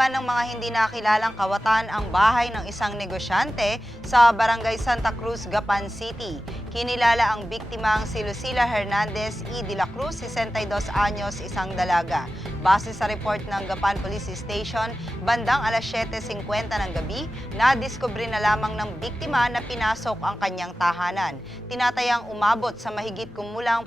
Tinilaban ng mga hindi nakilalang kawatan ang bahay ng isang negosyante sa Barangay Santa Cruz, Gapan City. Kinilala ang biktima ang si Lucila Hernandez E. de la Cruz, 62 anyos, isang dalaga. Base sa report ng Gapan Police Station, bandang alas 7.50 ng gabi, nadiskubre na lamang ng biktima na pinasok ang kanyang tahanan. Tinatayang umabot sa mahigit kumulang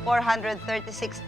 436,000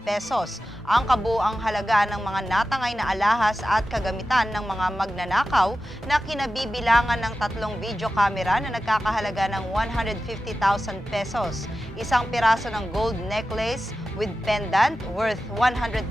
pesos ang kabuang halaga ng mga natangay na alahas at kagamitan ng mga magnanakaw na kinabibilangan ng tatlong video camera na nagkakahalaga ng 150,000 pesos, isang piraso ng gold necklace with pendant worth 100,000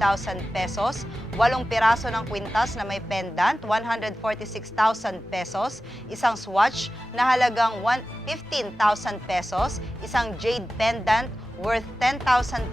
pesos, walong piraso ng kwintas na may pendant 146,000 pesos, isang swatch na halagang 1 15,000 pesos, isang jade pendant worth 10,000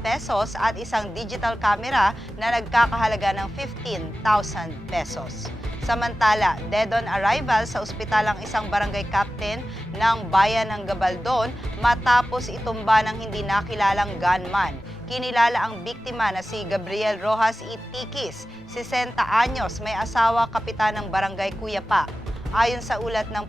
pesos. At isang digital camera na nagkakahalaga ng 15,000 pesos. Samantala, dead on arrival sa ospital ang isang barangay captain ng bayan ng Gabaldon matapos itumba ng hindi nakilalang gunman. Kinilala ang biktima na si Gabriel Rojas Itikis, 60 anyos, may asawa kapitan ng barangay Kuyapa. Ayon sa ulat ng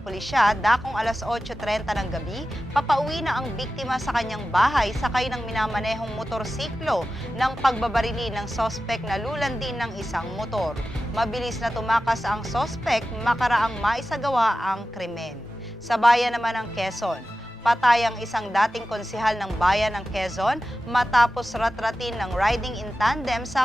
pulisya, dakong alas 8.30 ng gabi, papauwi na ang biktima sa kanyang bahay sakay ng minamanehong motorsiklo ng pagbabarili ng sospek na lulandi ng isang motor. Mabilis na tumakas ang sospek makaraang maisagawa ang krimen. Sa bayan naman ng Quezon, patay ang isang dating konsihal ng bayan ng Quezon matapos ratratin ng riding in tandem sa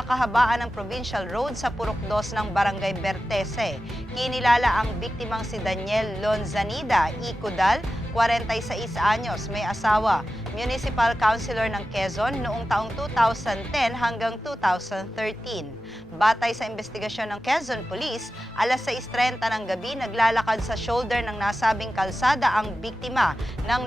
kahabaan ng provincial road sa Purok 2 ng Barangay Bertese. Kinilala ang biktimang si Daniel Lonzanida Icudal, 46 anyos, may asawa, municipal councilor ng Quezon noong taong 2010 hanggang 2013. Batay sa investigasyon ng Quezon Police, alas 6.30 ng gabi naglalakad sa shoulder ng nasabing kalsada ang biktima nang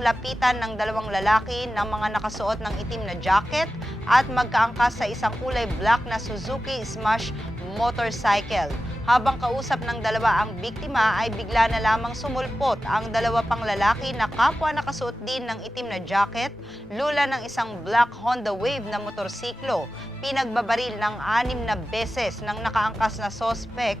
lapitan ng dalawang lalaki ng mga nakasuot ng itim na jacket at magkaangkas sa isang kulay black na Suzuki Smash motorcycle. Habang kausap ng dalawa ang biktima ay bigla na lamang sumulpot ang dalawa pang lalaki na kapwa nakasuot din ng itim na jacket, lula ng isang black Honda Wave na motorsiklo. Pinagbabaril ng anim na beses ng nakaangkas na sospek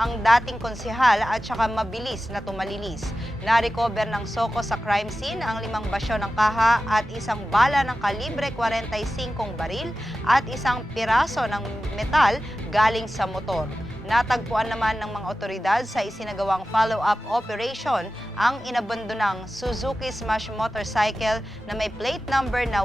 ang dating konsihal at saka mabilis na tumalilis. Na-recover ng Soko sa crime scene ang limang basyo ng kaha at isang bala ng kalibre 45 baril at isang piraso ng metal galing sa motor. Natagpuan naman ng mga otoridad sa isinagawang follow-up operation ang inabandonang Suzuki Smash motorcycle na may plate number na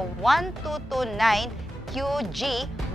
1229 QG,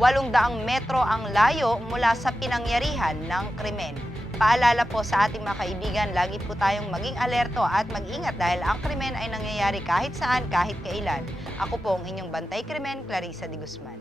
800 metro ang layo mula sa pinangyarihan ng krimen. Paalala po sa ating mga kaibigan, lagi po tayong maging alerto at mag-ingat dahil ang krimen ay nangyayari kahit saan, kahit kailan. Ako po ang inyong bantay krimen, Clarissa de Guzman.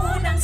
Unang.